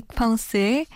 딕펑스의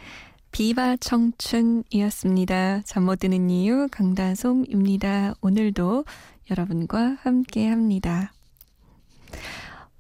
비바 청춘이었습니다. 잠 못 드는 이유 강다솜입니다. 오늘도 여러분과 함께 합니다.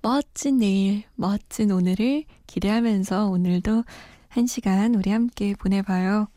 멋진 내일, 멋진 오늘을 기대하면서 오늘도 한 시간 우리 함께 보내봐요.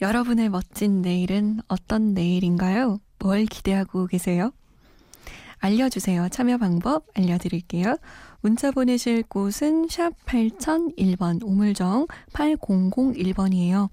여러분의 멋진 내일은 어떤 내일인가요? 뭘 기대하고 계세요? 알려주세요. 참여 방법 알려드릴게요. 문자 보내실 곳은 샵 8001번 우물정 8001번이에요.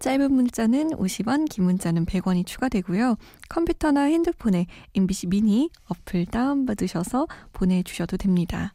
짧은 문자는 50원, 긴 문자는 100원이 추가되고요. 컴퓨터나 핸드폰에 MBC 미니 어플 다운받으셔서 보내주셔도 됩니다.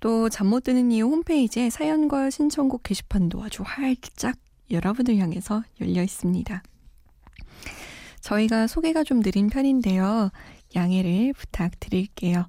또 잠 못 드는 이유 홈페이지에 사연과 신청곡 게시판도 아주 활짝 여러분을 향해서 열려 있습니다. 저희가 소개가 좀 느린 편인데요. 양해를 부탁드릴게요.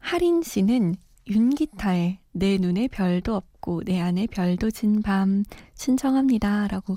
하린 씨는 윤기타의 내 눈에 별도 없고 내 안에 별도 진 밤 신청합니다. 라고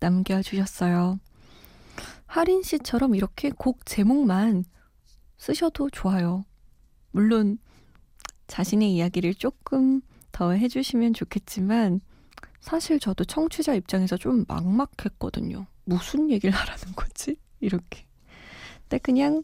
남겨주셨어요. 하린 씨처럼 이렇게 곡 제목만 쓰셔도 좋아요. 물론 자신의 이야기를 조금 더 해주시면 좋겠지만 사실 저도 청취자 입장에서 좀 막막했거든요. 무슨 얘기를 하라는 거지? 이렇게. 근데 그냥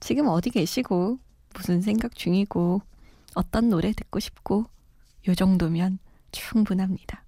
지금 어디 계시고 무슨 생각 중이고 어떤 노래 듣고 싶고 요 정도면 충분합니다.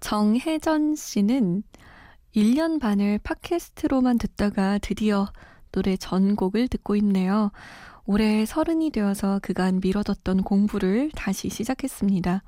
정혜전 씨는 1년 반을 팟캐스트로만 듣다가 드디어 노래 전곡을 듣고 있네요. 올해 서른이 되어서 그간 미뤄뒀던 공부를 다시 시작했습니다.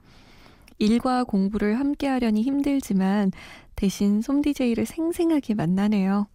일과 공부를 함께 하려니 힘들지만 대신 솜디제이를 생생하게 만나네요.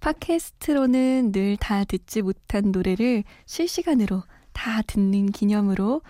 팟캐스트로는 늘 다 듣지 못한 노래를 실시간으로 다 듣는 기념으로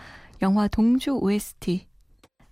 영화 동주 OST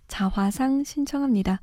자화상 신청합니다.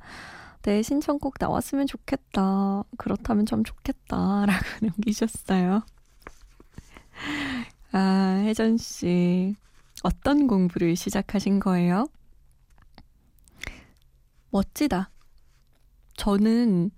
네, 신청곡 나왔으면 좋겠다. 그렇다면 참 좋겠다. 라고 남기셨어요. 아, 혜전씨. 어떤 공부를 시작하신 거예요? 멋지다. 저는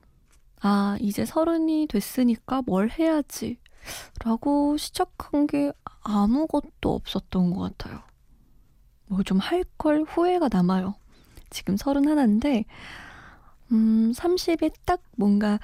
아, 이제 서른이 됐으니까 뭘 해야지. 라고 시작한 게 아무것도 없었던 것 같아요. 뭐좀할 걸 후회가 남아요. 지금 서른 하나인데, 음, 30에 딱 뭔가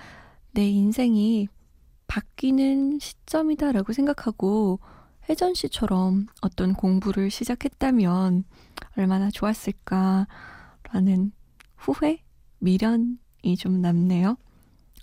내 인생이 바뀌는 시점이다라고 생각하고, 혜전 씨처럼 어떤 공부를 시작했다면 얼마나 좋았을까라는 후회, 미련이 좀 남네요.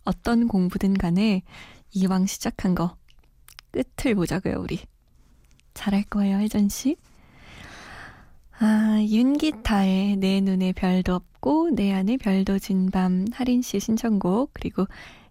어떤 공부든 간에 이왕 시작한 거 끝을 보자고요, 우리. 잘할 거예요, 혜전 씨. 아, 윤기타의 내 눈에 별도 없고 내 안에 별도 진 밤 하린씨 신청곡 그리고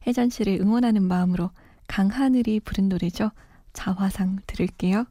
혜전 씨를 응원하는 마음으로 강하늘이 부른 노래죠. 자화상 들을게요.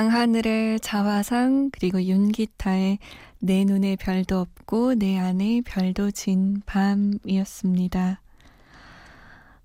강하늘의 자화상 그리고 윤기타의 내 눈에 별도 없고 내 안에 별도 진 밤이었습니다.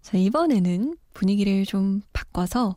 자, 이번에는 분위기를 좀 바꿔서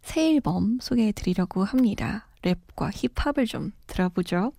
새 앨범 소개해 드리려고 합니다. 랩과 힙합을 좀 들어보죠.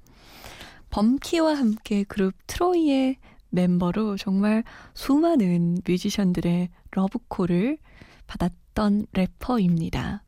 범키와 함께 그룹 트로이의 멤버로 정말 수많은 뮤지션들의 러브콜을 받았던 래퍼입니다.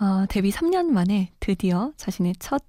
어, 데뷔 3년 만에 드디어 자신의 첫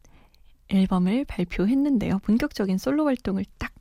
앨범을 발표했는데요. 본격적인 솔로 활동을 딱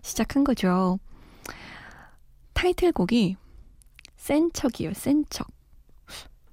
시작한 거죠. 타이틀곡이 센 척이에요, 센 척.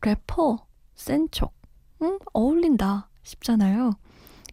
래퍼, 센 척, 응? 어울린다 싶잖아요.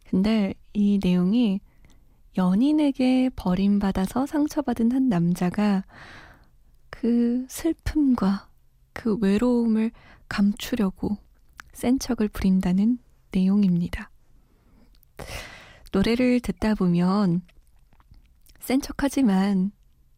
근데 이 내용이 연인에게 버림받아서 상처받은 한 남자가 그 슬픔과 그 외로움을 감추려고 센 척을 부린다는 내용입니다. 노래를 듣다 보면 센 척하지만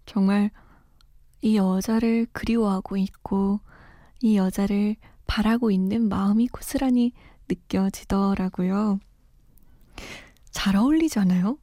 정말 이 여자를 그리워하고 있고 이 여자를 바라고 있는 마음이 고스란히 느껴지더라고요. 잘 어울리잖아요?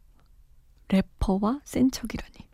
래퍼와 센 척이라니.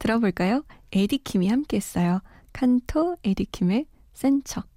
들어볼까요? 에디킴이 함께 했어요. 칸토 에디킴의 센 척.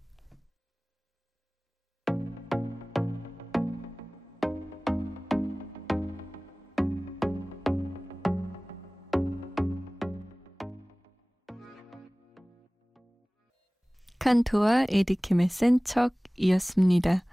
칸토와 에디킴의 센 척이었습니다.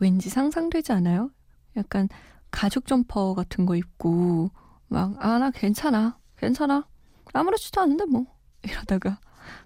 왠지 상상되지 않아요? 약간 가죽 점퍼 같은 거 입고 막 아 나 괜찮아. 괜찮아. 아무렇지도 않은데 뭐. 이러다가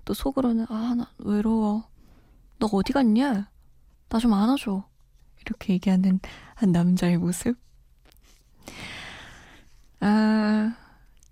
또 속으로는 아 나 외로워. 너 어디 갔냐? 나 좀 안아줘. 이렇게 얘기하는 한 남자의 모습. 아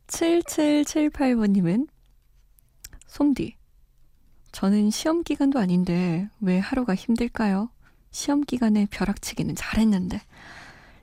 7778번님은 솜디 저는 시험 기간도 아닌데 왜 하루가 힘들까요? 시험 기간에 벼락치기는 잘했는데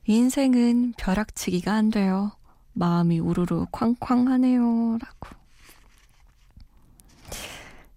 인생은 벼락치기가 안 돼요. 마음이 우르르 쾅쾅하네요. 라고.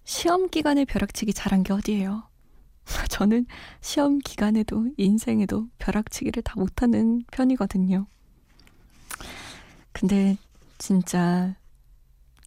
시험 기간에 벼락치기 잘한 게 어디예요? 저는 시험 기간에도 인생에도 벼락치기를 다 못하는 편이거든요. 근데 진짜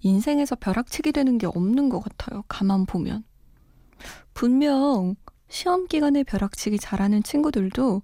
인생에서 벼락치기 되는 게 없는 것 같아요. 가만 보면. 분명 시험 기간에 벼락치기 잘하는 친구들도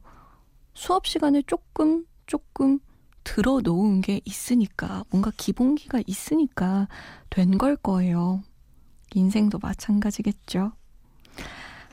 수업 시간에 조금, 조금 들어 놓은 게 있으니까, 뭔가 기본기가 있으니까 된 걸 거예요. 인생도 마찬가지겠죠.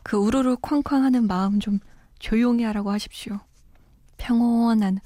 그 우르르 쾅쾅 하는 마음 좀 조용히 하라고 하십시오. 평온한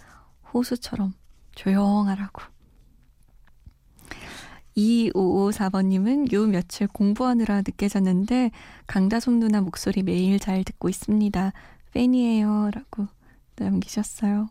호수처럼 조용하라고. 2554번님은 요 며칠 공부하느라 늦게 잤는데 강다솜 누나 목소리 매일 잘 듣고 있습니다. 팬이에요. 라고 남기셨어요.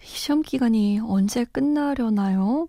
시험 기간이 언제 끝나려나요?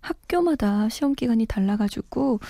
학교마다 시험 기간이 달라가지고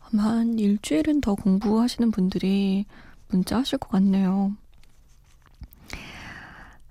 아마 한 일주일은 더 공부하시는 분들이 문자 하실 것 같네요.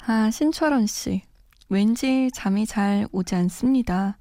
아, 신철원 씨. 왠지 잠이 잘 오지 않습니다.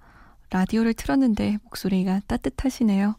라디오를 틀었는데 목소리가 따뜻하시네요.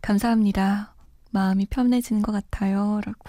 감사합니다. 마음이 편해지는 것 같아요. 라고.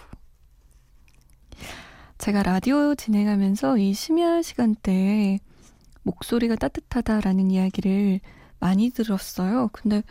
제가 라디오 진행하면서 이 심야 시간대에 목소리가 따뜻하다라는 이야기를 많이 들었어요. 근데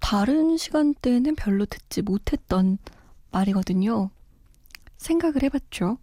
다른 시간대는 별로 듣지 못했던 말이거든요. 생각을 해봤죠.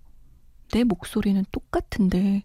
내 목소리는 똑같은데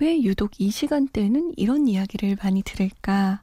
왜 유독 이 시간대에는 이런 이야기를 많이 들을까?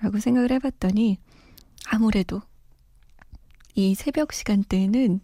라고 생각을 해봤더니 아무래도 이 새벽 시간대에는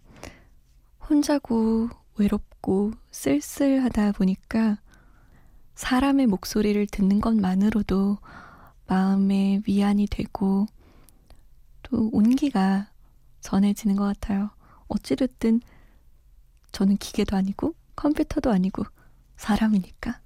혼자고 외롭고 쓸쓸하다 보니까 사람의 목소리를 듣는 것만으로도 마음에 위안이 되고 또 온기가 전해지는 것 같아요. 어찌됐든 저는 기계도 아니고 컴퓨터도 아니고 사람이니까.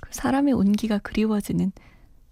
그 사람의 온기가 그리워지는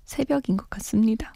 새벽인 것 같습니다.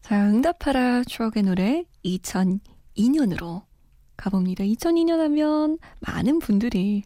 자, 응답하라 추억의 노래 2002년으로 가봅니다. 2002년 하면 많은 분들이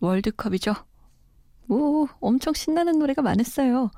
월드컵이죠. 뭐, 엄청 신나는 노래가 많았어요.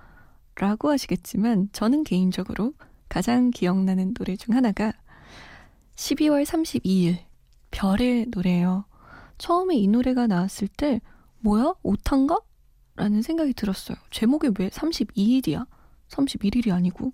라고 하시겠지만, 저는 개인적으로 가장 기억나는 노래 중 하나가 12월 32일, 별의 노래예요. 처음에 이 노래가 나왔을 때 뭐야? 오탄가? 라는 생각이 들었어요. 제목이 왜 32일이야? 31일이 아니고?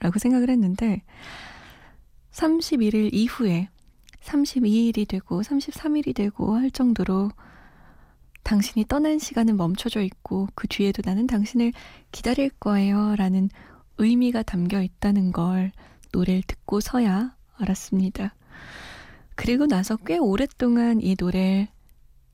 라고 생각을 했는데 31일 이후에 32일이 되고 33일이 되고 할 정도로 당신이 떠난 시간은 멈춰져 있고 그 뒤에도 나는 당신을 기다릴 거예요 라는 의미가 담겨 있다는 걸 노래를 듣고서야 알았습니다. 그리고 나서 꽤 오랫동안 이 노래를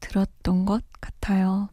들었던 것 같아요.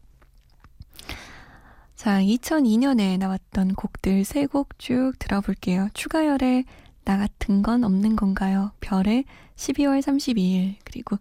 자, 2002년에 나왔던 곡들 세 곡 쭉 들어볼게요. 추가열의 나 같은 건 없는 건가요? 별의 12월 32일 그리고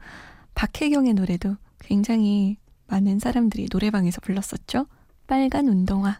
박혜경의 노래도 굉장히 많은 사람들이 노래방에서 불렀었죠. 빨간 운동화.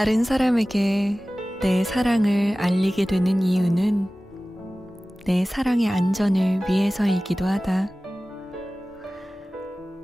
다른 사람에게 내 사랑을 알리게 되는 이유는 내 사랑의 안전을 위해서이기도 하다.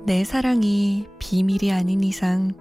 내 사랑이 비밀이 아닌 이상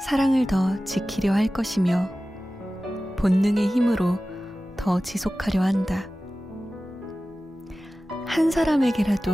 사랑을 더 지키려 할 것이며 본능의 힘으로 더 지속하려 한다. 한 사람에게라도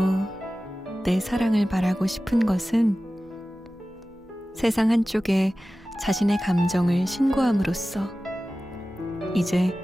내 사랑을 말하고 싶은 것은 세상 한쪽에 자신의 감정을 신고함으로써 이제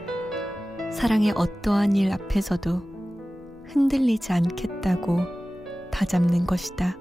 사랑의 어떠한 일 앞에서도 흔들리지 않겠다고 다잡는 것이다.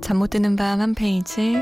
잠 못 드는 밤 한 페이지.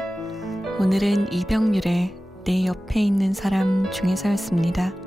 오늘은 이병률의 내 옆에 있는 사람 중에서였습니다.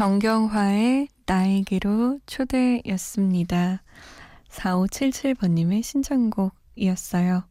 정경화의 나에게로 초대였습니다. 4577번님의 신청곡이었어요.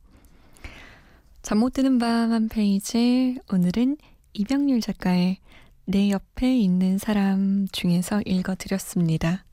잠 못 드는 밤 한 페이지, 오늘은 이병률 작가의 내 옆에 있는 사람 중에서 읽어드렸습니다.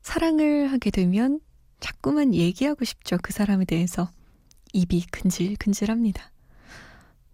사랑을 하게 되면 자꾸만 얘기하고 싶죠. 그 사람에 대해서. 입이 근질근질합니다.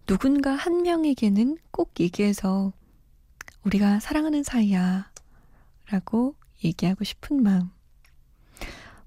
누군가 한 명에게는 꼭 얘기해서 우리가 사랑하는 사이야. 라고 얘기하고 싶은 마음.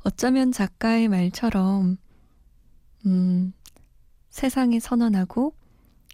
어쩌면 작가의 말처럼, 음, 세상에 선언하고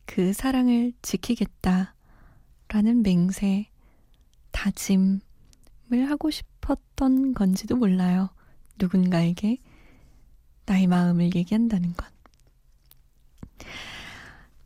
그 사랑을 지키겠다. 라는 맹세, 다짐을 하고 싶었던 건지도 몰라요. 누군가에게 나의 마음을 얘기한다는 건.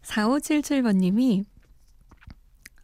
4577번님이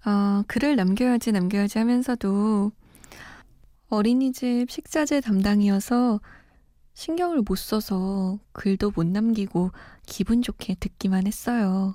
어, 글을 남겨야지 남겨야지 하면서도 어린이집 식자재 담당이어서 신경을 못 써서 글도 못 남기고 기분 좋게 듣기만 했어요.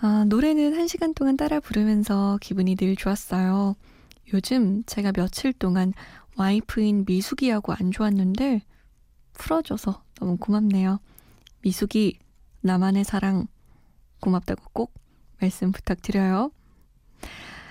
아, 노래는 한 시간 동안 따라 부르면서 기분이 늘 좋았어요. 요즘 제가 며칠 동안 와이프인 미숙이하고 안 좋았는데 풀어줘서 너무 고맙네요. 미숙이, 나만의 사랑, 고맙다고 꼭 말씀 부탁드려요.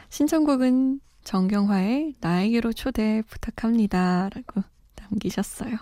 신청곡은 정경화의 나에게로 초대 부탁합니다. 라고 남기셨어요.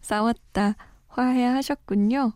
싸웠다. 화해하셨군요.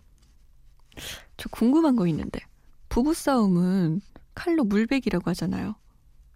저 궁금한 거 있는데. 부부싸움은 칼로 물베기라고 하잖아요.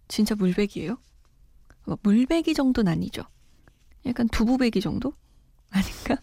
진짜 물베기예요? 물베기 정도는 아니죠. 약간 두부베기 정도? 아닌가?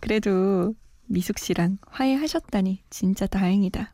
그래도 미숙 씨랑 화해하셨다니 진짜 다행이다.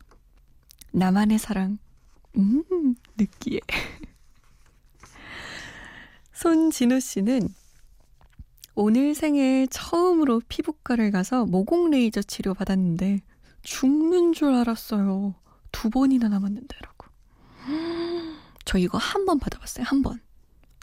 나만의 사랑. 음, 느끼해. 손진우 씨는 오늘 생애 처음으로 피부과를 가서 모공 레이저 치료 받았는데 죽는 줄 알았어요. 두 번이나 남았는데라고. 저 이거 한 번 받아봤어요. 한 번.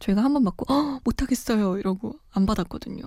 저희가 한 번 받고 어, 못하겠어요 이러고 안 받았거든요.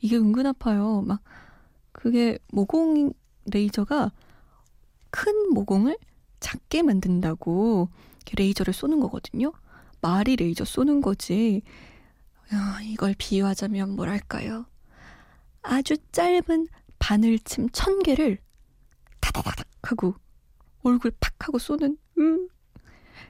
이게 은근 아파요. 막 그게 모공 레이저가 큰 모공을 작게 만든다고 레이저를 쏘는 거거든요. 말이 레이저 쏘는 거지. 야, 이걸 비유하자면 뭐랄까요? 아주 짧은 바늘침 천 개를 타다다닥 하고 얼굴 팍 하고 쏘는 음.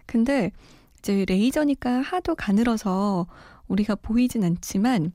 근데 이제 레이저니까 하도 가늘어서 우리가 보이진 않지만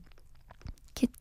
이렇게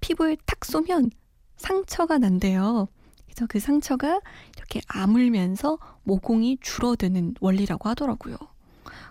피부에 탁 쏘면 상처가 난대요. 그래서 그 상처가 이렇게 아물면서 모공이 줄어드는 원리라고 하더라고요.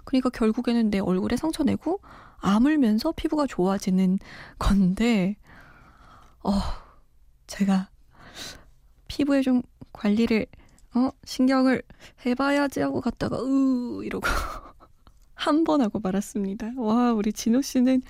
그러니까 결국에는 내 얼굴에 상처 내고 아물면서 피부가 좋아지는 건데, 어, 제가 피부에 좀 관리를, 어, 신경을 해봐야지 하고 갔다가, 으, 이러고 한 번 하고 말았습니다. 와, 우리 진호 씨는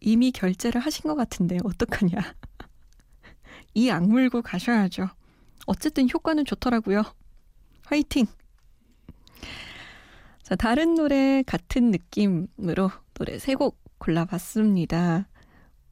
이미 결제를 하신 것 같은데, 어떡하냐. 이 악물고 가셔야죠. 어쨌든 효과는 좋더라고요. 화이팅! 자, 다른 노래 같은 느낌으로 노래 세 곡 골라봤습니다.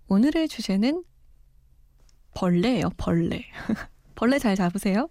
오늘의 주제는 벌레예요, 벌레. 벌레 잘 잡으세요?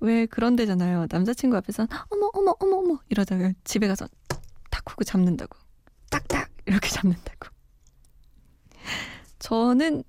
왜 그런 데잖아요. 남자친구 앞에서 어머 어머 어머 어머 이러다가 집에 가서 탁 하고 잡는다고. 딱딱 이렇게 잡는다고. 저는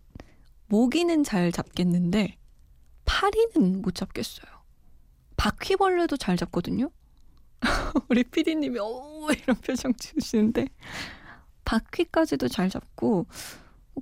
모기는 잘 잡겠는데 파리는 못 잡겠어요. 바퀴벌레도 잘 잡거든요. 우리 피디님이 어 이런 표정 지으시는데 바퀴까지도 잘 잡고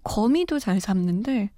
거미도 잘 잡는데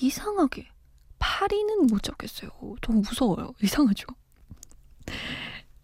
이상하게 파리는 못 잡겠어요. 너무 무서워요. 이상하죠?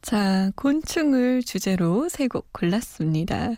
자, 곤충을 주제로 세 곡 골랐습니다.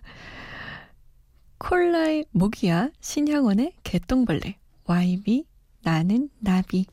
콜라의 모기야, 신향원의 개똥벌레, 와이비, 나는 나비.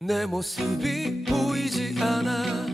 내 모습이 보이지 않아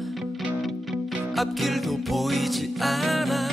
앞길도 보이지 않아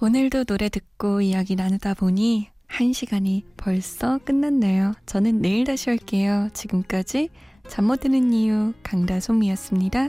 오늘도 노래 듣고 이야기 나누다 보니 한 시간이 벌써 끝났네요. 저는 내일 다시 올게요. 지금까지 잠 못 드는 이유 강다솜이었습니다.